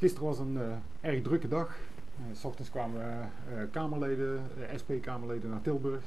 Gisteren was een uh, erg drukke dag. Uh, s ochtends kwamen uh, Kamerleden, SP-Kamerleden naar Tilburg.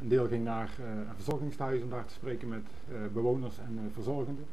een deel ging naar een verzorgingstehuis om daar te spreken met bewoners en verzorgenden.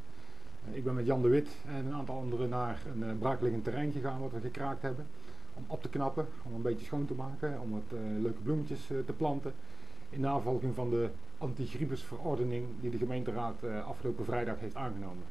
ik ben met Jan de Wit en een aantal anderen naar een braakliggend terrein gegaan wat we gekraakt hebben. Om op te knappen, om een beetje schoon te maken, om wat leuke bloemetjes te planten. In navolging van de anti-griepesverordening die de gemeenteraad afgelopen vrijdag heeft aangenomen.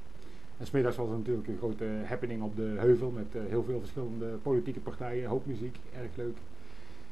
En smiddags was er natuurlijk een grote happening op de heuvel met uh, heel veel verschillende politieke partijen, hoop muziek, erg leuk.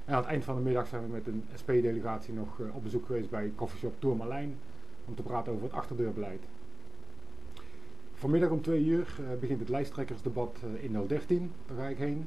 En aan het eind van de middag zijn we met een SP-delegatie nog uh, op bezoek geweest bij coffeeshop Tourmalijn om te praten over het achterdeurbeleid. Vanmiddag om twee uur uh, begint het lijsttrekkersdebat in 013, daar ga ik heen.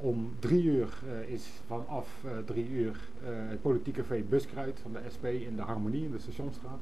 om drie uur is vanaf drie uur het politieke café Buskruid van de SP in de Harmonie in de Stationstraat.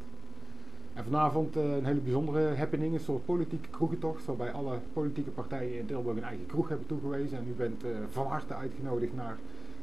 En vanavond uh, een hele bijzondere happening, een soort politieke kroegentocht, waarbij alle politieke partijen in Tilburg een eigen kroeg hebben toegewezen. En u bent uh, van harte uitgenodigd naar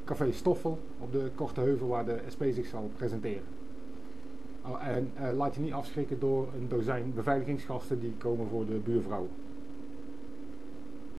Café Stoffel op de Korte Heuvel, waar de SP zich zal presenteren. Oh, en uh, laat je niet afschrikken door een dozijn beveiligingsgasten die komen voor de buurvrouw